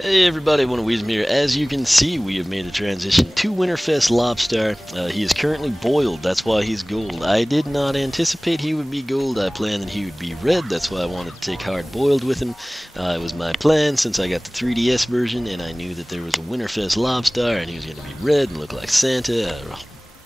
Hey everybody, Wisdom here. As you can see, we have made the transition to Winterfest Lobstar. Uh, he is currently boiled, that's why he's gold. I did not anticipate he would be gold. I planned that he would be red, that's why I wanted to take hard boiled with him. Uh, it was my plan since I got the 3DS version and I knew that there was a Winterfest Lobstar and he was going to be red and look like Santa. Uh,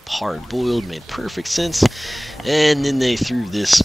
hard boiled made perfect sense. And then they threw this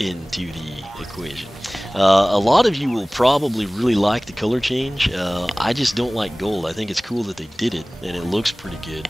into the equation. Uh, a lot of you will probably really like the color change. Uh, I just don't like gold. I think it's cool that they did it, and it looks pretty good.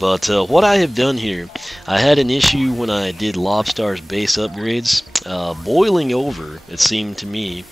But uh, what I have done here, I had an issue when I did Lobstar's base upgrades. Uh, boiling over, it seemed to me,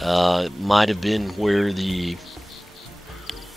uh, might have been where the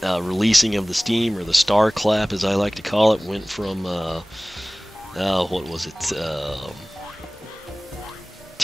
uh, releasing of the steam, or the star clap as I like to call it, went from, what was it,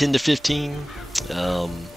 10 to 15. Um,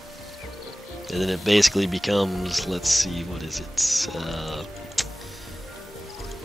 and then it basically becomes, let's see, what is it? Uh,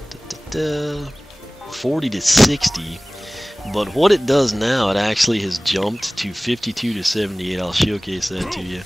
da, da, da, 40 to 60. But what it does now, it actually has jumped to 52 to 78. I'll showcase that to you.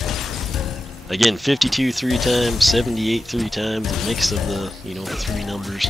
Again, 52 three times, 78 three times, a mix of the, you know, the three numbers.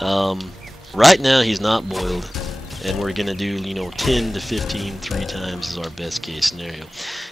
Um, right now, he's not boiled and we're going to do, you know, 10 to 15 three times is our best case scenario.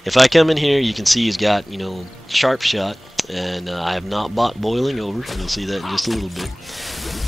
If I come in here, you can see he's got, you know, sharp shot, and uh, I have not bought boiling over. You'll see that in just a little bit.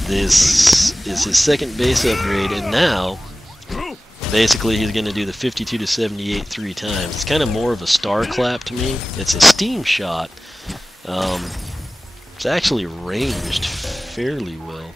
This is his second base upgrade, and now, basically, he's going to do the 52 to 78 three times. It's kind of more of a star clap to me. It's a steam shot. Um, it's actually ranged fairly well.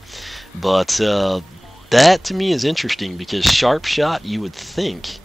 But uh, that to me is interesting because sharp shot you would think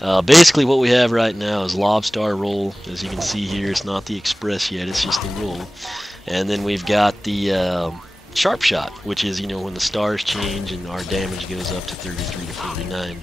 uh, basically what we have right now is lobstar roll. As you can see here it's not the express yet it's just the roll. And then we've got the uh, sharp shot which is you know when the stars change and our damage goes up to 33 to 49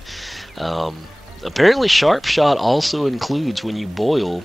um, apparently sharp shot also includes when you boil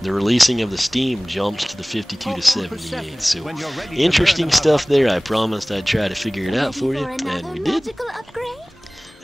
the releasing of the steam jumps to the 52 to 78. So interesting stuff there. I promised I'd try to figure it out for you, and we did.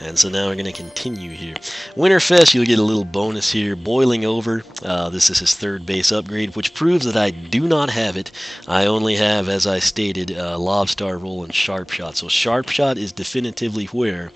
And so now we're going to continue here. Winterfest, you'll get a little bonus here. Boiling over, uh, this is his third base upgrade, which proves that I do not have it. I only have, as I stated, uh, Lobstar Roll and Sharp Shot. So Sharp Shot is definitively where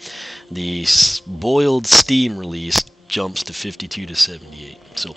the boiled steam release jumps to 52 to 78. So,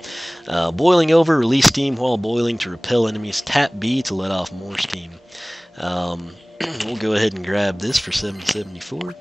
uh, boiling over, release steam while boiling to repel enemies. Tap B to let off more steam. Um, we'll go ahead and grab this for 774.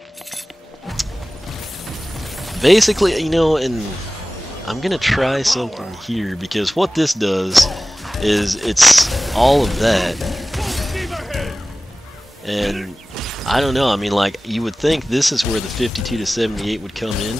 Basically, you know, and I'm going to try something here because what this does is it's all of that. And I don't know, I mean, like, you would think this is where the 52 to 78 would come in.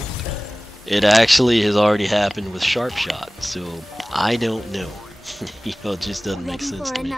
It actually has already happened with Sharp Shot, so I don't know. you know, it just doesn't make sense to me.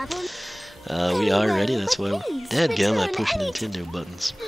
Uh, we are ready, that's why... Dadgum, I push Nintendo buttons.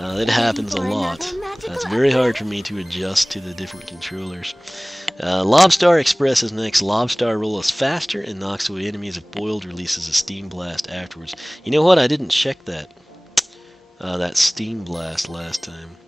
Uh, it happens a lot. Uh, it's very hard for me to adjust to the different controllers. Uh, Lobstar Express is next. Lobstar roll is faster and knocks away enemies if boiled, releases a steam blast afterwards. You know what? I didn't check that. Uh, that steam blast last time.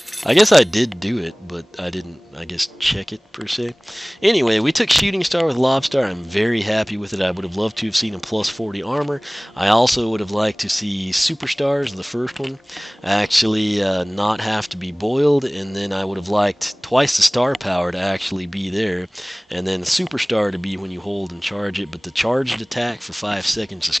I guess I did do it, but I didn't, I guess, check it per se. Anyway, we took Shooting Star with Lobstar. I'm very happy with it. I would have loved to have seen a plus 40 armor. I also would have liked to see Superstars, the first one, actually uh, not have to be boiled, and then I would have liked twice the star power to actually be there, and then Superstar to be when you hold and charge it. But the charged attack for 5 seconds is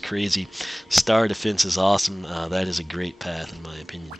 crazy. Star defense is awesome. Uh, that is a great path, in my opinion.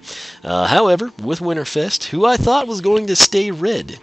Uh, however, with Winterfest, who I thought was going to stay red.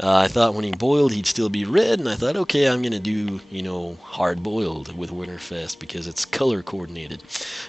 Uh, I thought when he boiled, he'd still be red, and I thought, okay, I'm going to do, you know, hard boiled with Winterfest because it's color coordinated.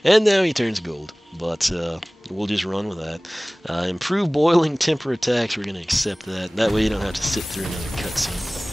And now he turns gold, but uh, we'll just run with that. Uh, improve boiling temper attacks, we're going to accept that. That way you don't have to sit through another cutscene.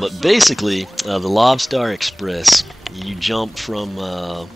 But basically, uh, the Lobstar Express, you jump from, uh,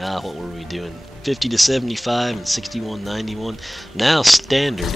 ah, what were we doing? 50 to 75 and 61 91 now standard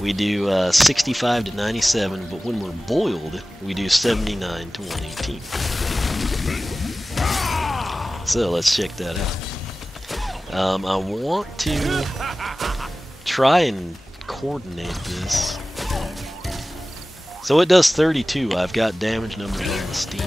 we do uh, 65 to 97 but when we're boiled we do 79 to 118 so let's check that out um, I want to try and coordinate this So it does 32. I've got damage numbers on the Steam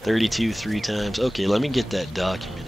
32 three times. Okay, let me get that documented.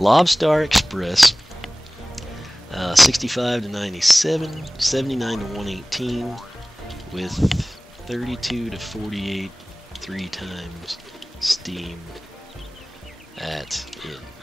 Lobstar Express, uh, 65 to 97, 79 to 118, with 32 to 48 three times Steam at end.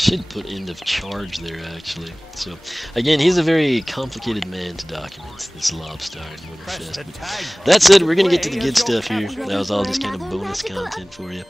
Should put end of charge there actually. So again, he's a very complicated man to document this Lobstar and Winterfest. But that said, we're gonna get to the good stuff here. That was all just kind of bonus content for you.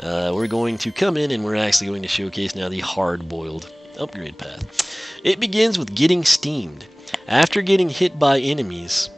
Uh, we're going to come in and we're actually going to showcase now the hard-boiled upgrade path. It begins with getting steamed. After getting hit by enemies,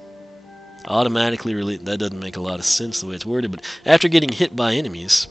automatically. That doesn't make a lot of sense the way it's worded, but after getting hit by enemies,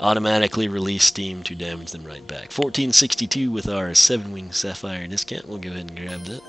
automatically release steam to damage them right back. 1462 with our 7-wing Sapphire discount. We'll go ahead and grab that.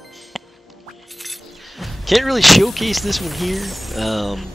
Can't really showcase this one here. Um,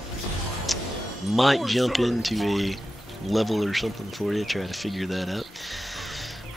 might jump into a level or something for you, try to figure that out.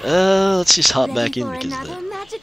Uh, let's just hop back in because of that.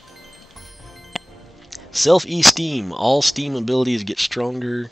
Self-esteem. All steam abilities get stronger.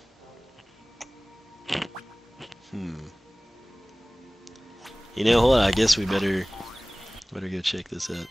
Hmm. You know what? I guess we better better go check this out.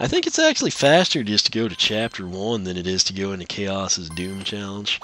I think it's actually faster just to go to chapter one than it is to go into Kaos's Doom challenge.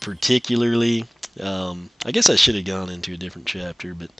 particularly, um, I guess I should have gone into a different chapter, but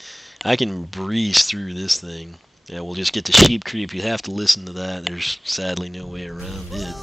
I can breeze through this thing. Yeah, we'll just get to Sheep Creep. You have to listen to that. There's sadly no way around it.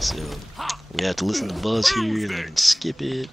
So we have to listen to Buzz here, and I can skip it.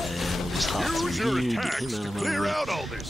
And we'll just hop through here, get him out of my way.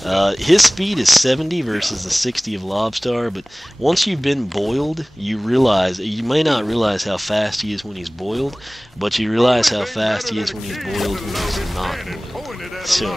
Uh, his speed is 70 versus the 60 of Lobstar, but once you've been boiled, you realize, you may not realize how fast he is when he's boiled, but you realize how fast he is when he's boiled when he's not boiled. So,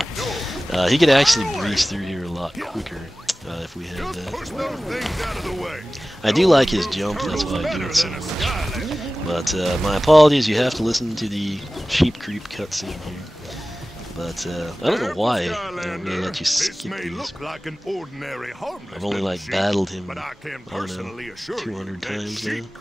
uh, he could actually breeze through here a lot quicker. Uh, if we had that. I do like his jump, that's why I do it so much. But uh, my apologies, you have to listen to the sheep creep cutscene here. But uh, I don't know why I don't really let you skip these. I've only like battled him, I don't know, 200 times now.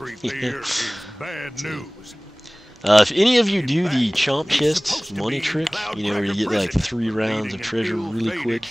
Uh, if any of you do the chomp chest money trick, you know, where you get like three rounds of treasure really quick,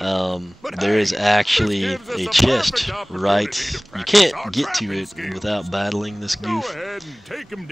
um, there is actually a chest right. You can't get to it without battling this goof.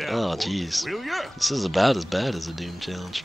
Oh, jeez. This is about as bad as a Doom challenge.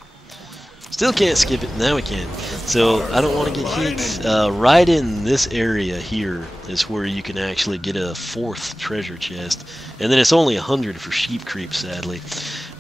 Still can't skip it. Now we can. So I don't want to get hit. Uh, right in this area here is where you can actually get a fourth treasure chest. And then it's only 100 for sheep creep, sadly.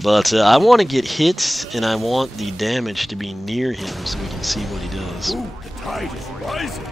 But uh, I want to get hit, and I want the damage to be near him so we can see what he does. Ooh, the tide is rising.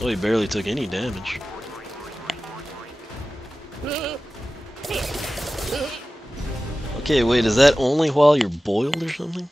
Oh, he barely took any damage. Okay, wait, is that only while you're boiled or something?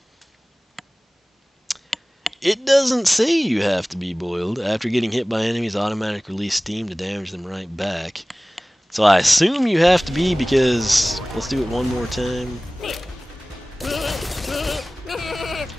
It doesn't say you have to be boiled. After getting hit by enemies, automatic release steam to damage them right back. So I assume you have to be because... Let's do it one more time.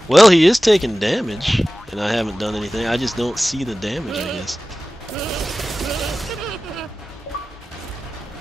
Well, he is taking damage, and I haven't done anything. I just don't see the damage, I guess.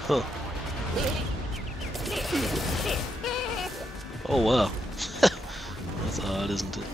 Huh. Oh wow. That's odd, isn't it?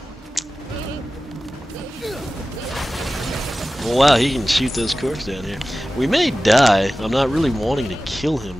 Wow, he can shoot those corks down here. We may die. I'm not really wanting to kill him.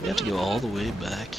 We have to go all the way back.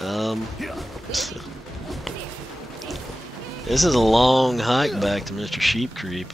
Um, this is a long hike back to Mr. Sheep Creep.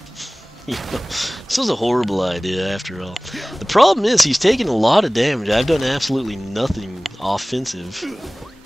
this was a horrible idea after all. The problem is he's taking a lot of damage. I've done absolutely nothing offensive,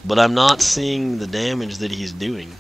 but I'm not seeing the damage that he's doing.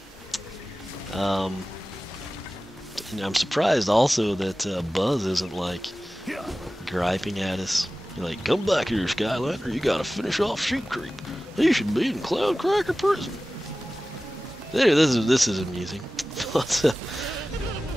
Um, I'm surprised also that uh, Buzz isn't like griping at us. You're like, come back here, Skylander. You gotta finish off Sheep Creep. He should be in Cloud Cracker Prison. There, this is this is amusing.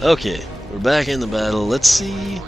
okay, we're back in the battle. Let's see.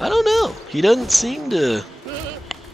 I don't know. He doesn't seem to...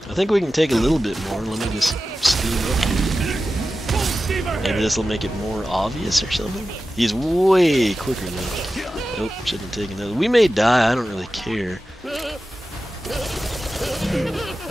I think we can take a little bit more. Let me just steam up. Maybe this will make it more obvious or something. He's way quicker though. Nope, shouldn't have taken that. We may die, I don't really care.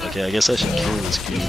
Okay, I guess I should kill this cube.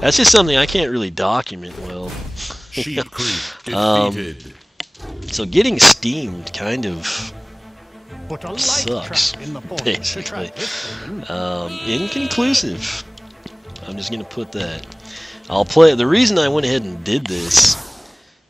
That's just something I can't really document well. Sheep creep Um. So getting steamed kind of Put a light Sucks, trap in the form to basically. trap this woman. um, inconclusive. I'm just gonna put that. I'll play. The reason I went ahead and did this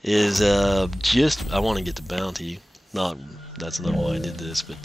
is uh, just I want to get the bounty. Not that's not why I did this, but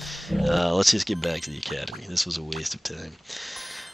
uh, let's just get back to the academy. This was a waste of time.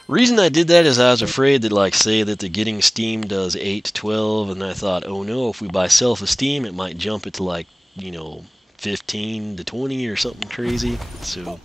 Reason I did that is I was afraid that, like, say that the getting steam does 8 to 12, and I thought, oh no, if we buy self-esteem, it might jump it to, like, you know, 15 to 20 or something crazy. So,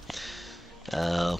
uh,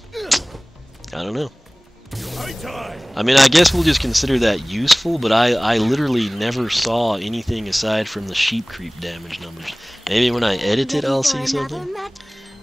I don't know. I mean, I guess we'll just consider that useful, but I, I literally never saw anything aside from the sheep creep damage numbers. Maybe when I edit it, I'll see something,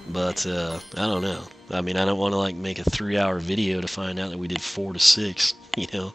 but uh, I don't know. I mean, I don't want to like make a three-hour video to find out that we did four to six. You know.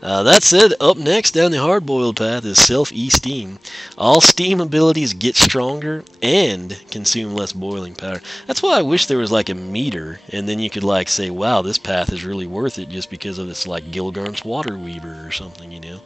Uh, that said, up next down the hard-boiled path is self-e-steam. All steam abilities get stronger and consume less boiling power. That's why I wish there was like a meter, and then you could like say, "Wow, this path is really worth it," just because of this like Gill Grunt's Water Weaver or something, you know.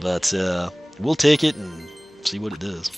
But uh, we'll take it and see what it does.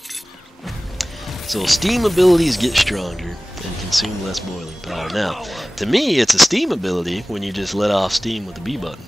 So steam abilities get stronger and consume less boiling power. Now, to me, it's a steam ability when you just let off steam with the B button.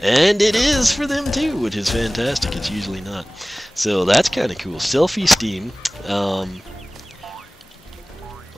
And it is for them too, which is fantastic. It's usually not. So that's kind of cool. Selfie steam. Um,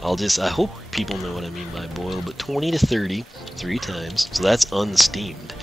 I'll just, I hope people know what I mean by boil, but 20 to 30, three times. So that's unsteamed,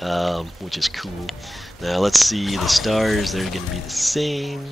um, which is cool. Now let's see the stars. They're going to be the same.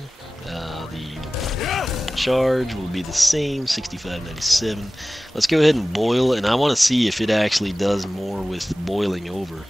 Uh, the charge will be the same, 65.97. Let's go ahead and boil, and I want to see if it actually does more with boiling over.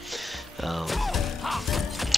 Um,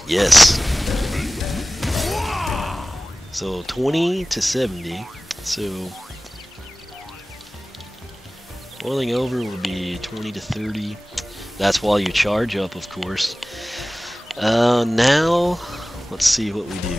yes. So 20 to 70. So boiling over will be 20 to 30. That's while you charge up, of course. Uh, now, let's see what we do.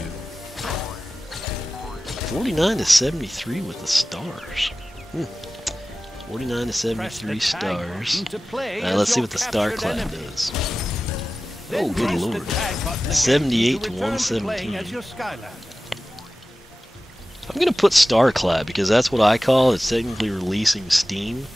49 to 73 with the stars. Hmm. 49 to 73 stars. to Uh, let's see what the star clap does. Oh, good lord. tag button again 78 to return 117. as your Skylander. I'm gonna put Star Clap because that's what I call it. it's technically releasing steam,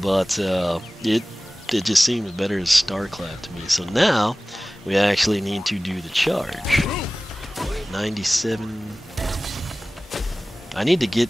but uh, it it just seems better as Star Clap to me. So now we actually need to do the charge. 97. I need to get.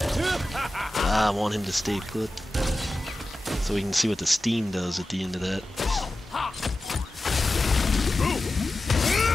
Ah, I want him to stay put, so we can see what the steam does at the end of that.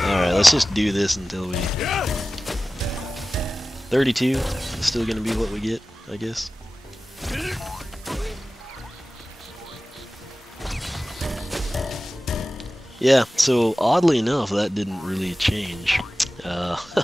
All right, let's just do this until we. 32 is still gonna be what we get, I guess. Yeah, so oddly enough, that didn't really change. Uh,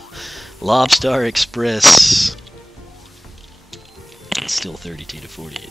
Lobstar Express, it's still 32 to 48.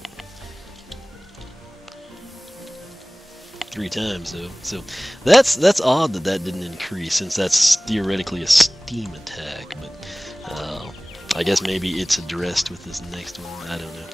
Three times though, so that's that's odd that that didn't increase since that's theoretically a steam attack, but uh, I guess maybe it's addressed with this next one. I don't know.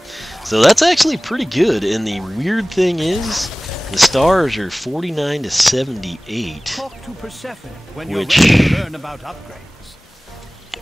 So that's actually pretty good. And the weird thing is, the stars are 49 to 78. Talk to Persephone when Which- you're ready to learn about upgrades.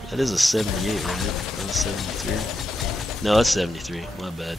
That is a 78, right? That 73. No, that's 73. My bad.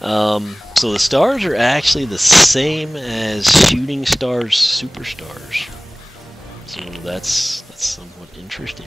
Um, so the stars are actually the same as Shooting Stars Superstars. So that's that's somewhat interesting.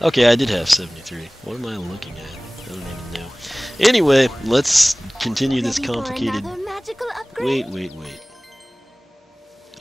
Okay, I did have 73. What am I looking at? I don't even know. Anyway, let's continue this complicated. another magical upgrade? Wait, wait, wait.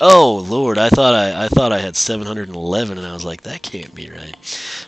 Oh lord, I thought I I thought I had 711 and I was like that can't be right.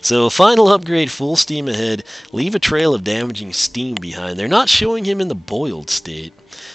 So final upgrade full steam ahead. Leave a trail of damaging steam behind. They're not showing him in the boiled state.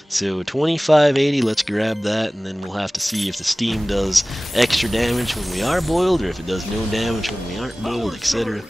So 2580, let's grab that and then we'll have to see if the steam does extra damage when we are boiled or if it does no damage when we aren't boiled, etc.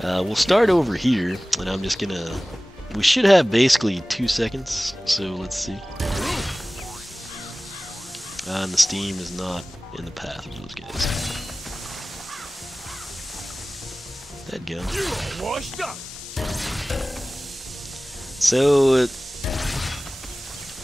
Uh, we'll start over here and I'm just gonna we should have basically two seconds, so let's see. And the steam is not in the path of those guys. That gun. You are washed up. So it,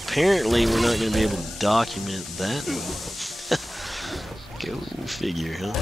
apparently we're not going to be able to document that. Go figure, huh?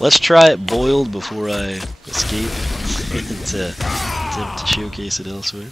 Let's try it boiled before I escape to attempt to showcase it elsewhere.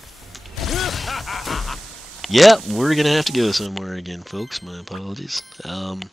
Yep, we're gonna have to go somewhere again, folks. My apologies. Um,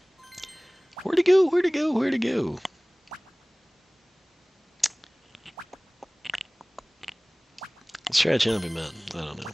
where to go? Where to go? Where to go? Let's try Chompy Mountain. I don't know.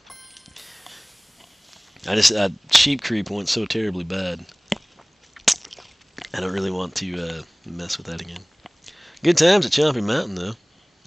I just uh, sheep creep went so terribly bad. I don't really want to uh, mess with that again. Good times at Chompy Mountain though.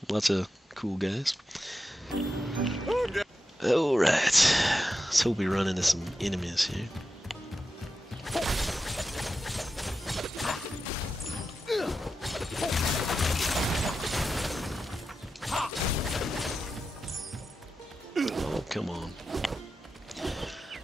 Lots of cool guys. Alright. Let's hope we run into some enemies here. Oh, come on.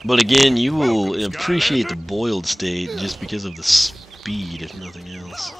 But again, you will appreciate the boiled state just because of the speed, if nothing else.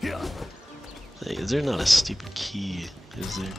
Hey, is there not a stupid key? Is there?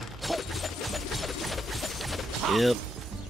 Yep,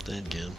that gun.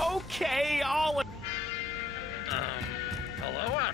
Okay, all. Hello.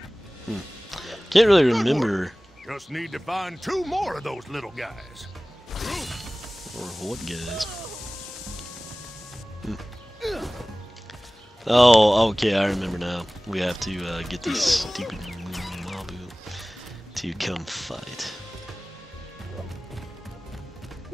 Can't really remember Just need to find two more of those little guys. or what guys. Hmm. Oh, okay, I remember now. We have to uh, get this stupid Mabu to come fight.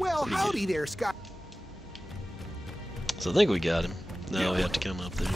Well, howdy there, Scott. So I think we got him. Now we have to come up there.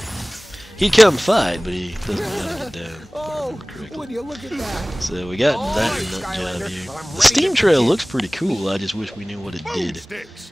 He'd come fight, but he doesn't know how to get down. if Oh, would you look at that? So we got All that right, nut job here. I'm The steam trail begin. looks pretty cool. I just wish we knew what it did. Boomsticks.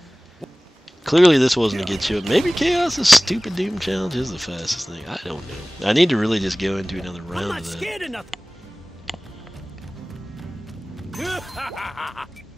Clearly this wasn't to get you. Maybe Kaos' stupid Doom Challenge is the fastest thing. I don't know. I need to really just go into another I'm round not of that.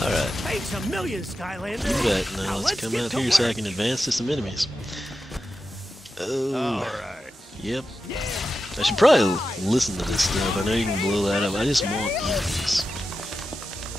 scared of nothing. Alright, Thanks a million, Skylander. you bet. Now let's come out here so I can advance to some enemies. Oh, All right. yep. I should probably listen to this stuff. I know you can blow that up. I just want enemies.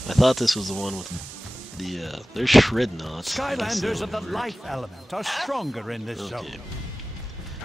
I thought this was the one with the, uh, there's Shrednaughts. Skylanders of the life element are stronger in this Okay. zone.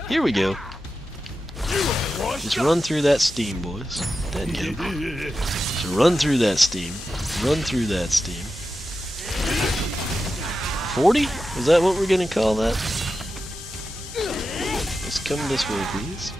Here we go. You are washed Just run through that steam, boys. Go. So run through that steam. Run through that steam. 40? Is that what we're gonna call that? Let's come this way, please.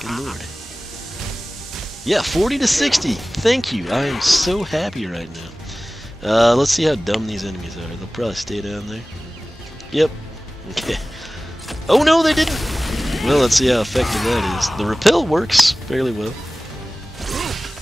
Good lord. Yeah, 40 to 60. Thank you. I am so happy right now. Uh, let's see how dumb these enemies are. They'll probably stay down there. Yep. Okay. Oh no, they didn't. Well, let's see how effective that is. The repel works fairly well.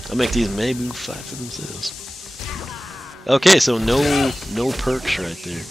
I'll make these Mabu fight for themselves. Okay, so no no perks right there.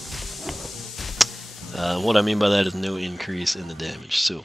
Uh, what I mean by that is no increase in the damage. So,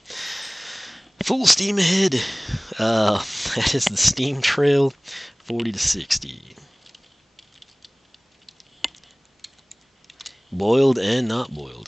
full steam ahead. Uh, that is the steam trail, 40 to 60. Boiled and not boiled.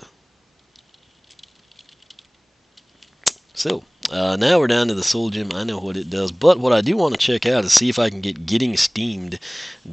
So, uh, now we're down to the Soul Gem. I know what it does, but what I do want to check out is see if I can get getting steamed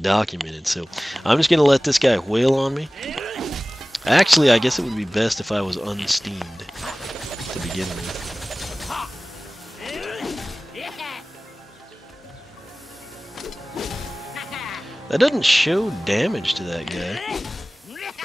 documented. So, I'm just going to let this guy wail on me. Actually, I guess it would be best if I was unsteamed to begin with. That doesn't show damage to that guy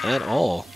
at all.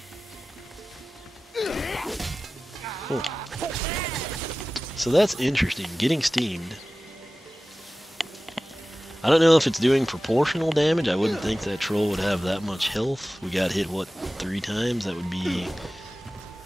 Huh. So that's interesting. Getting steamed. I don't know if it's doing proportional damage. I wouldn't think that troll would have that much health. We got hit, what, three times? That would be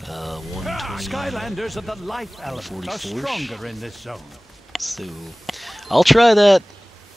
uh, 120. Skylanders of the life element are 44. stronger in this zone. So I'll try that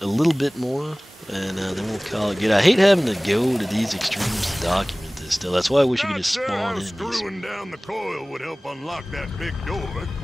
a little bit more, and uh, then we'll call it good. I hate having to go to these extremes to document this still. That's why I wish you could just spawn how enemies. screwing down the coil would help unlock that big door.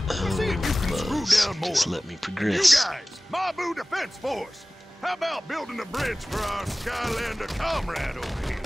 Oh, See you can Buzz, screw down uh, more. just let me You progress. guys, Mabu Defense Force. How about building a bridge for our Skylander comrade over here?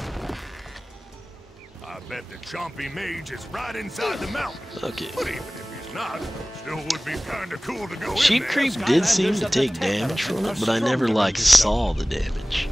I bet the chompy mage is right inside the mountain. Okay. But even if he's not, still would be kinda cool to go Sheep in there. creep did seem to take damage from it, but I never like saw the damage.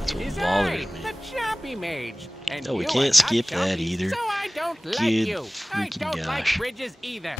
That's what Is I, bothers me. the chompy mage. And Oh, we can't are not skip that chompy, either. So I don't let Good you. I don't like gosh. bridges either.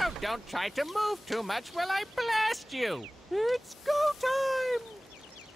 Oh, don't try to move too much while I blast you. It's go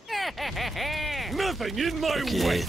time. Nothing in my Okay.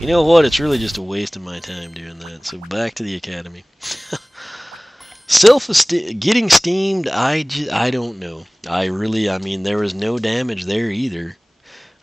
You know what? It's really just a waste of my time doing that. So back to the academy. Self getting steamed, I, j- I don't know. I really, I mean, there was no damage there either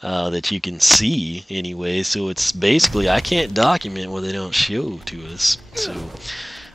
uh, that you can see anyway. So it's basically, I can't document what they don't show to us. So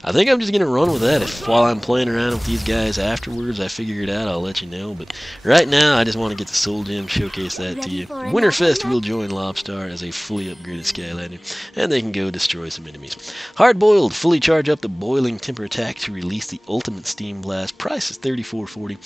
I think I'm just going to run with that. If while I'm playing around with these guys afterwards, I figure it out, I'll let you know. But right now, I just want to get the Soul Gem, showcase that to you. Winterfest will join Lobstar as a fully upgraded Skylander, and they can go destroy some enemies. Hard Boiled, fully charge up the Boiling Temper attack to release the ultimate Steam Blast. Price is $34.40.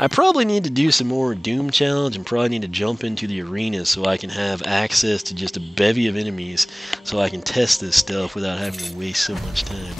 I probably need to do some more Doom Challenge and probably need to jump into the arena so I can have access to just a bevy of enemies so I can test this stuff without having to waste so much time.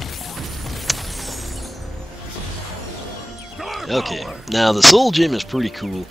Okay, now the Soul Gem is pretty cool.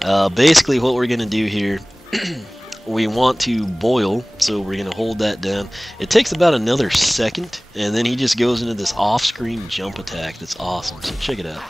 Uh, basically, what we're going to do here, we want to boil, so we're going to hold that down. It takes about another second, and then he just goes into this off-screen jump attack that's awesome. So check it out.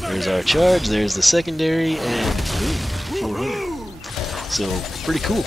There's our charge, there's the secondary, and boom, 400. So, pretty cool.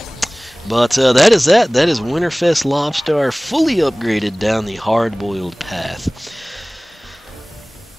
But uh, that is that. That is Winterfest Lobstar fully upgraded down the hard-boiled path.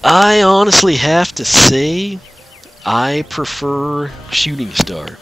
I honestly have to say I prefer Shooting Star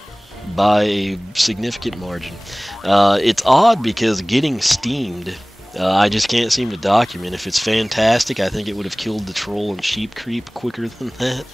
by a significant margin. Uh, it's odd because getting steamed, uh, I just can't seem to document. If it's fantastic, I think it would have killed the troll and sheep creep quicker than that.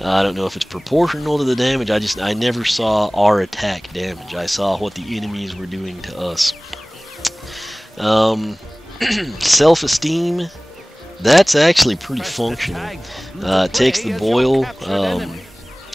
Uh, I don't know if it's proportional to the damage. I just I never saw our attack damage. I saw what the enemies were doing to us. Um, self-esteem. That's actually pretty functional. Uh, takes the boil um,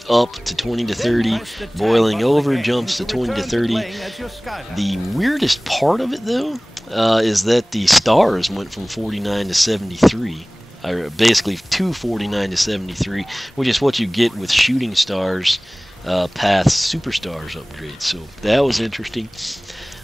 up to 20 to 30, Press the tag boiling over jumps to 20 to 30. playing as your Skylander. The weirdest part of it, though, uh, is that the stars went from 49 to 73. Or basically 249 to 73, which is what you get with shooting stars uh, paths superstars upgrade. So that was interesting.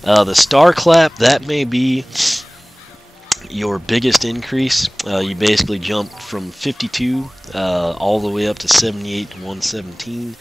Uh, the star clap that may be your biggest increase. Uh, you basically jump from 52 uh, all the way up to 78 to 117,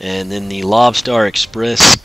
and then the Lobstar Express.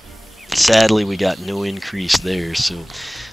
Sadly, we got no increase there. So,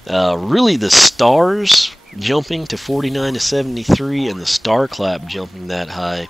uh, really, the stars jumping to 49 to 73 and the star clap jumping that high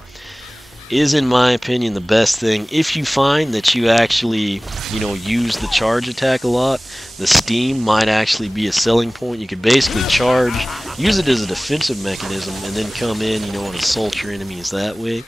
is in my opinion the best thing. If you find that you actually you know use the charge attack a lot the steam might actually be a selling point. You could basically charge use it as a defensive mechanism and then come in you know and assault your enemies that way.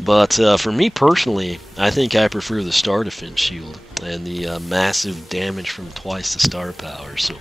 But uh, for me personally I think I prefer the star defense shield and the uh, massive damage from twice the star power. So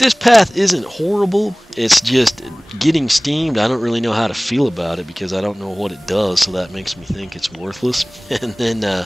this path isn't horrible. It's just getting steamed. I don't really know how to feel about it because I don't know what it does, so that makes me think it's worthless. and then uh,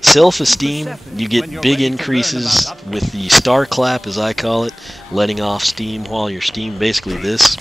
self-esteem, you get big increases with the star clap, as I call it, letting off steam while you're steamed. Basically this.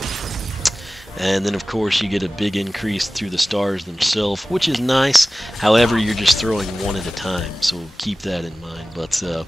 And then, of course, you get a big increase through the stars themselves, which is nice. However, you're just throwing one at a time, so keep that in mind. But uh,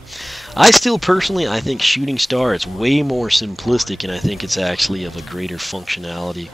I still personally, I think Shooting Star is way more simplistic, and I think it's actually of a greater functionality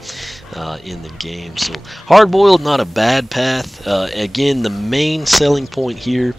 uh, in the game. So Hard Boiled, not a bad path. Uh, again, the main selling point here.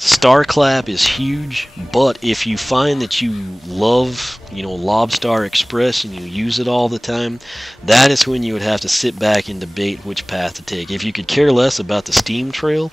Star Clap is huge, but if you find that you love, you know, Lobstar Express and you use it all the time, that is when you would have to sit back and debate which path to take. If you could care less about the Steam Trail,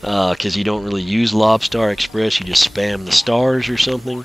because uh, you don't really use Lobstar Express, you just spam the stars or something,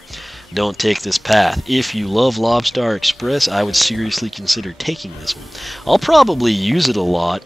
don't take this path. If you love Lobstar Express, I would seriously consider taking this one. I'll probably use it a lot.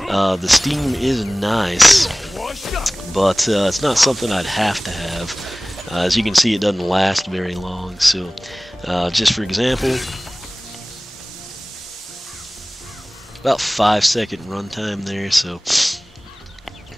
Uh, the Steam is nice, but uh, it's not something I'd have to have. Uh, as you can see, it doesn't last very long. So, uh, just for example, about five second runtime there. So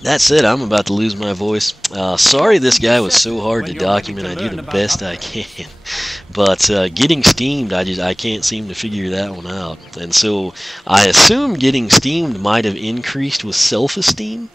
that's it. I'm about to lose my voice. Uh, sorry, this guy was so hard to document. I do the best I can, but uh, getting steamed, I just I can't seem to figure that one out. And so I assume getting steamed might have increased with self-esteem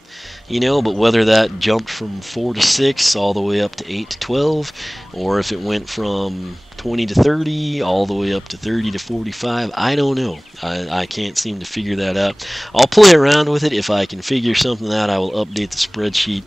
you know, but whether that jumped from 4 to 6 all the way up to 8 to 12, or if it went from 20 to 30, all the way up to 30 to 45. I don't know. I, I can't seem to figure that out. I'll play around with it. If I can figure something out, I will update the spreadsheet.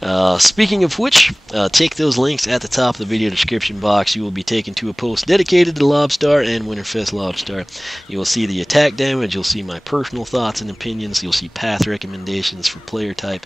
Uh, speaking of which, uh, take those links at the top of the video description box. You will be taken to a post dedicated to Lobstar and Winterfest Lobstar. You will see the attack damage. You'll see my personal thoughts and opinions. You'll see path recommendations for player type.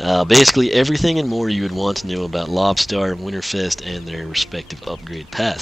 Uh, basically, everything and more you would want to know about Lobstar and Winterfest and their respective upgrade paths.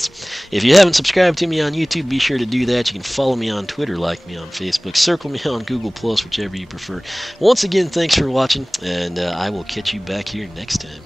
If you haven't subscribed to me on YouTube, be sure to do that. You can follow me on Twitter, like me on Facebook, circle me on Google+, whichever you prefer. Once again, thanks for watching, and uh, I will catch you back here next time.